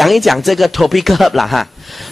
讲一讲这个 Topic Herb 啦哈。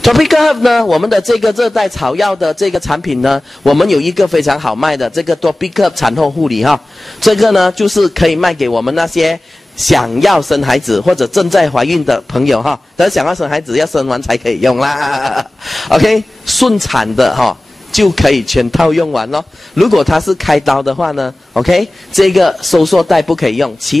Topic Herb 呢，我们的这个热带草药的这个产品呢，我们有一个非常好卖的这个 Topic Herb 产后护理哈。这个呢，就是可以卖给我们那些想要生孩子或者正在怀孕的朋友哈。但想要生孩子要生完才可以用啦。OK，顺产的哈就可以全套用完咯。如果他是开刀的话呢，OK，这个收缩带不可以用，其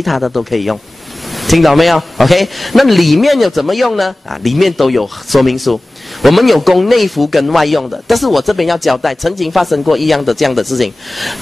他的都可以用。听到没有？OK，那里面有怎么用呢？啊，里面都有说明书。我们有供内服跟外用的，但是我这边要交代，曾经发生过一样的这样的事情。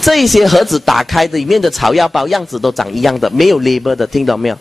这一些盒子打开的里面的草药包样子都长一样的，没有 label 的，听到没有？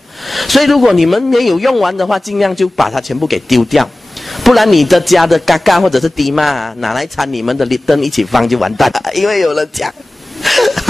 所以如果你们没有用完的话，尽量就把它全部给丢掉，不然你的家的嘎嘎或者是迪妈拿来掺你们的绿灯一起放就完蛋了，因为有人讲。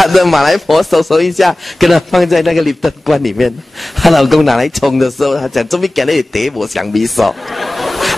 的马来婆收收一下，给她放在那个里灯罐里面。她老公拿来冲的时候，她讲：“这边给了一叠我香米手。”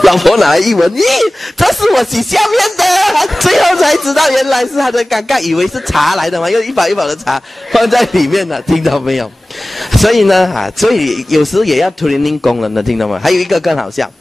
老婆拿来一闻，咦，这是我洗下面的。最后才知道，原来是他的尴尬，以为是茶来的嘛，又一包一包的茶放在里面了，听到没有？所以呢，啊，所以有时也要 training 工人的，听到吗？还有一个更好笑，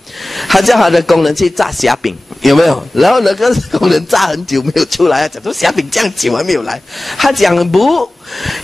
他叫他的工人去炸虾饼，有没有？然后那个工人炸很久没有出来，讲说虾饼这样久还没有来，他讲不，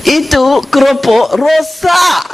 一读格罗伯罗萨，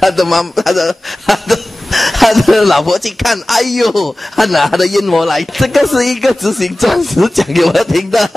他的妈，他的他的 他的老婆去看，哎呦，他拿他的烟魔来，这个是一个执行钻石讲给我听的，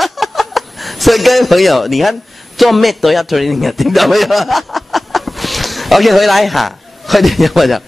所以各位朋友，你看。做咩都要 training，听到没有？OK，回来哈，快点讲，快点。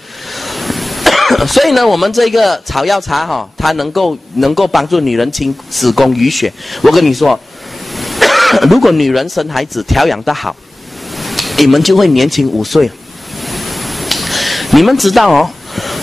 所以呢，我们这个草药茶哈，它能够能够帮助女人清子宫淤血。我跟你说，如果女人生孩子调养的好，你们就会年轻五岁。你们知道哦，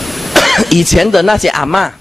以前的那些阿妈，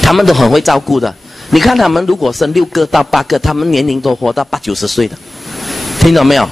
他们都很会照顾的。你看他们如果生六个到八个，他们年龄都活到八九十岁的。听到没有？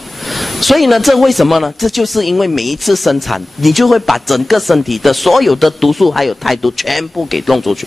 所以呢，这为什么呢？这就是因为每一次生产，你就会把整个身体的所有的毒素还有态度全部给弄出去。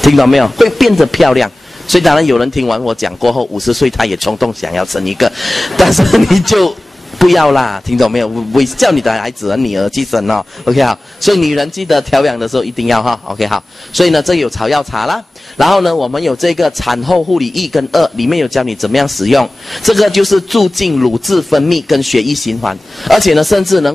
听到没有？会变得漂亮。所以当然有人听完我讲过后，五十岁他也冲动想要生一个，但是你就。不要啦，听懂没有？我叫你的孩子女儿去生哦。OK 好，所以女人记得调养的时候一定要哈。OK 好，所以呢，这有草药茶啦，然后呢，我们有这个产后护理一跟二，里面有教你怎么样使用。这个就是促进乳汁分泌跟血液循环，而且呢，甚至能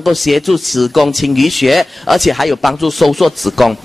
够协助子宫清淤血，而且还有帮助收缩子宫。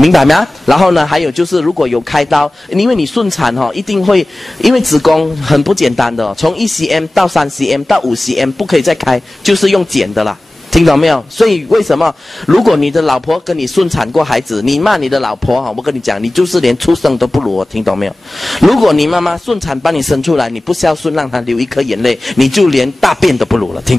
明白没有？然后呢，还有就是，如果有开刀，因为你顺产哈，一定会，因为子宫很不简单的，从一 cm 到三 cm 到五 cm 不可以再开，就是用剪的啦，听懂没有？所以为什么，如果你的老婆跟你顺产过孩子，你骂你的老婆哈，我跟你讲，你就是连出生都不如，听懂没有？如果你妈妈顺产把你生出来，你不孝顺，让她流一颗眼泪，你就连大便都不如了，听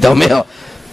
懂没有？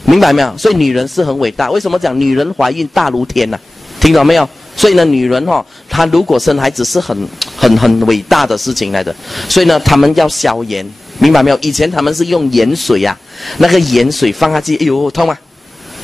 明白没有？所以女人是很伟大，为什么讲女人怀孕大如天呢？听懂没有？所以呢，女人哈，她如果生孩子是很、很、很伟大的事情来的。所以呢，他们要消炎，明白没有？以前他们是用盐水呀，那个盐水放下去，哎呦，痛吗？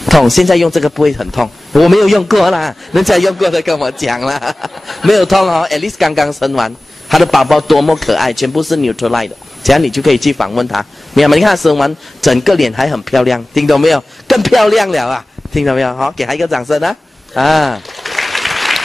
痛。现在用这个不会很痛，我没有用过啦，人家用过的跟我讲啦，没有痛哦。At least 刚刚生完，他的宝宝多么可爱，全部是 neutralized，这样你就可以去访问他，明白吗？你看生完整个脸还很漂亮，听懂没有？更漂亮了啊，听到没有？好，给他一个掌声啊，啊。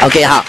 OK，好，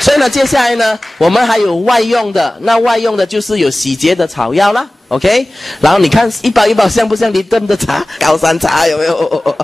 所以呢，接下来呢，我们还有外用的，那外用的就是有洗洁的草药啦。OK，然后你看一包一包像不像你炖的茶？高山茶有没有？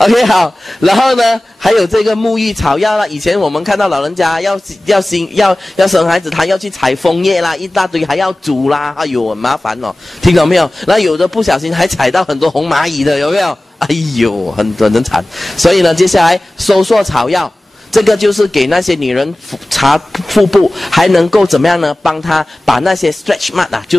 OK，好，然后呢，还有这个沐浴草药啦。以前我们看到老人家要要生要要生孩子，他要去采枫叶啦，一大堆还要煮啦，哎呦，很麻烦哦，听到没有？那有的不小心还踩到很多红蚂蚁的，有没有？哎呦，很很很惨。所以呢，接下来收缩草药。这个就是给那些女人查腹部，还能够怎么样呢？帮她把那些 stretch mark 啊，就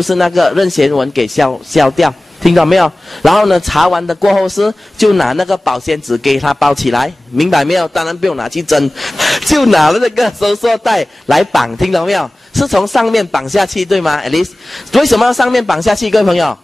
是那个妊娠纹给消消掉，听到没有？然后呢，查完的过后是就拿那个保鲜纸给她包起来，明白没有？当然不用拿去针，就拿了那个收缩带来绑，听到没有？是从上面绑下去，对吗？At least，为什么要上面绑下去，各位朋友？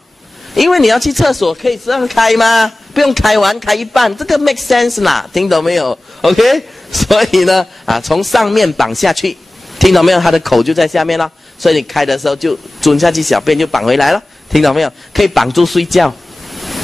因为你要去厕所可以这样开吗？不用开完，开一半，这个 make sense 啦，听懂没有？OK。所以呢，啊，从上面绑下去，听到没有？它的口就在下面了，所以你开的时候就蹲下去，小便就绑回来了，听到没有？可以绑住睡觉，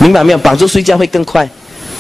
明白没有？绑住睡觉会更快，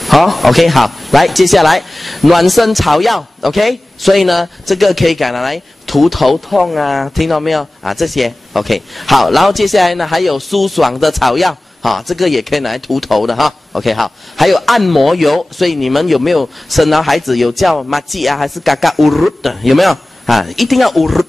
好，OK，好，来，接下来暖身草药，OK，所以呢，这个可以改拿来涂头痛啊，听到没有啊？这些 OK，好，然后接下来呢，还有舒爽的草药，哈，这个也可以拿来涂头的哈，OK，好，还有按摩油，所以你们有没有生了孩子有叫玛吉啊，还是嘎嘎乌鲁的？有没有啊？一定要乌鲁，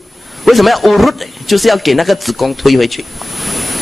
为什么要乌鲁？就是要给那个子宫推回去。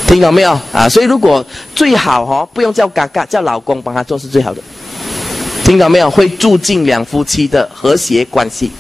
听到没有啊？所以如果最好哈，不用叫嘎嘎，叫老公帮他做是最好的。听到没有？会促进两夫妻的和谐关系。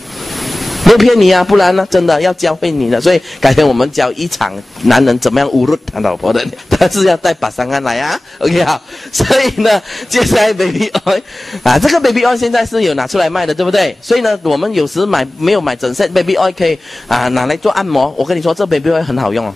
没骗你啊，不然呢？真的要教会你的。所以改天我们教一场男人怎么样侮辱他老婆的，他是要带把三安来啊。OK 好，所以呢，接下来 baby Oi 啊，这个 baby Oi 现在是有拿出来卖的，对不对？所以呢，我们有时买没有买整 set baby Oi 可以啊拿来做按摩。我跟你说，这 baby Oi 很好用哦。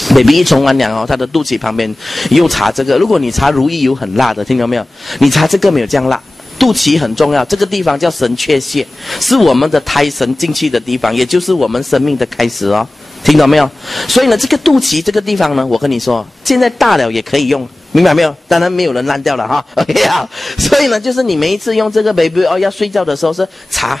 baby 一冲完凉哦，他的肚脐旁边又擦这个。如果你擦如意油很辣的，听到没有？你擦这个没有这样辣。肚脐很重要，这个地方叫神阙穴，是我们的胎神进去的地方，也就是我们生命的开始哦。听到没有？所以呢，这个肚脐这个地方呢，我跟你说，现在大了也可以用，明白没有？当然没有人烂掉了哈。OK 啊，所以呢，就是你每一次用这个 baby 哦，要睡觉的时候是擦，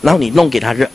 然后你弄给他热。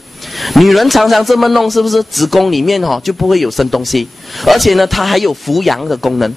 女人常常这么弄，是不是子宫里面哈就不会有生东西？而且呢，它还有扶阳的功能，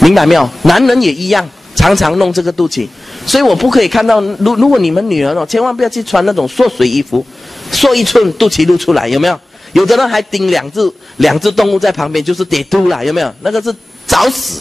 明白没有？男人也一样，常常弄这个肚脐，所以我不可以看到。如如果你们女人哦，千万不要去穿那种缩水衣服，缩一寸肚脐露出来，有没有？有的人还盯两只两只动物在旁边，就是跌肚了，有没有？那个是。找死！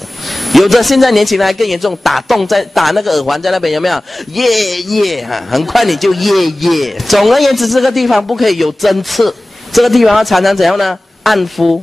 有的现在年轻人还更严重，打洞在打那个耳环在那边有没有？耶耶哈，很快你就耶耶。总而言之，这个地方不可以有针刺，这个地方要常常怎样呢？按敷、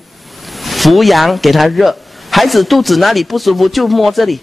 扶阳，给他热。孩子肚子哪里不舒服就摸这里，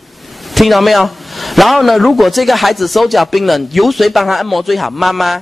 听到没有？然后呢，如果这个孩子手脚冰冷，由谁帮他按摩最好？妈妈。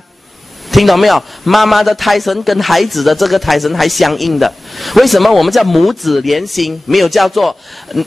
听懂没有？妈妈的胎神跟孩子的这个胎神还相应的，为什么我们叫母子连心，没有叫做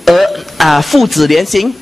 儿啊父子连心？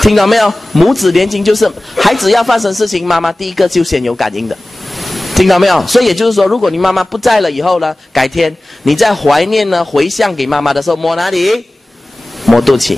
听到没有？母子连心就是孩子要发生事情，妈妈第一个就先有感应的，听到没有？所以也就是说，如果你妈妈不在了以后呢，改天你在怀念呢回向给妈妈的时候，摸哪里？摸肚脐，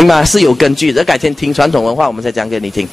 明白？是有根据的。改天听传统文化，我们再讲给你听，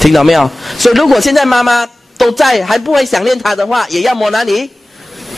听到没有？所以如果现在妈妈。都在还不会想念他的话，也要摸哪里？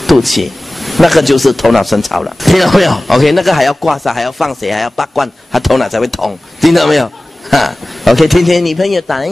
肚脐，那个就是头脑深潮了，听到没有？OK，那个还要刮痧，还要放血，还要拔罐，他头脑才会通，听到没有？哈，OK，天天女朋友打，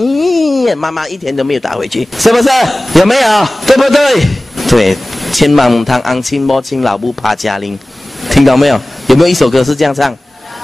妈妈一天都没有打回去，是不是？有没有？对不对？对，千万唔通昂亲摸亲，老母怕家令，听到没有？有没有一首歌是这样唱？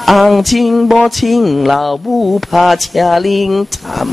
昂亲莫亲，老母怕家令，惨。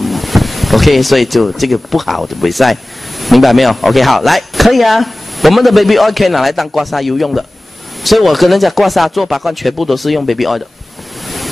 OK，所以就这个不好的比赛，明白没有？OK，好，来，可以啊。我们的 Baby Oil 可以拿来当刮痧油用的，所以我跟人家刮痧做拔罐全部都是用 Baby Oil 的，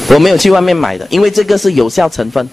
我没有去外面买的，因为这个是有效成分，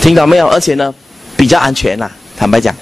听到没有？而且呢，比较安全啦，坦白讲。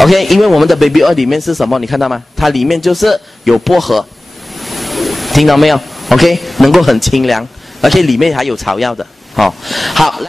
OK，因为我们的 Baby Oil 里面是什么？你看到吗？它里面就是有薄荷，听到没有？OK，能够很清凉，而且里面还有草药的，好，好。